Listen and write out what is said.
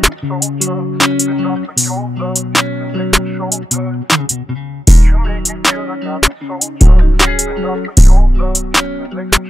feel like I've been sold drugs. Been off of your love, kissing legs and shoulders. You make me feel like I've been sold drugs. Been off of your love, and shoulders.